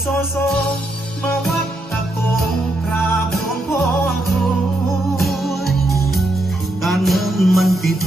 โซโซ มาวัดตะโกงกราบหลวงพ่อรวยการเงินมันติด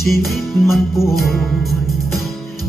ชีวิตมันป่วย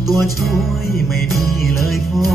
ตัวช่วยไม่มีเลยพ่อ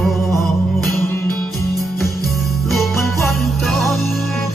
ลูกมันควันจน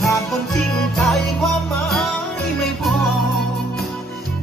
ขาดคนจริงใจความหมายไม่พอ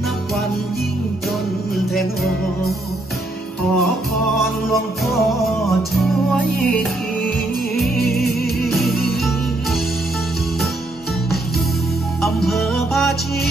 นับวันยิ่งจนแทนอขอพรหลวงพ่อ ช่วยทีอำเภอภาชี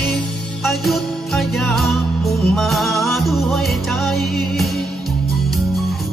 อายุทยามุ่งมาด้วยใจ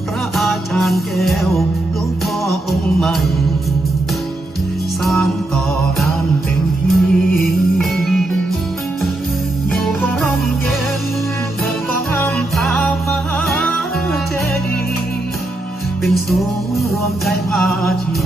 พระอาจารย์แก้วหลวงพ่อองค์ใหม่ สร้างต่อ เป็นศูนย์รวมใจอาชี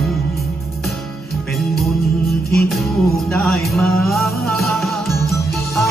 เป็นบุญที่ลูกได้มา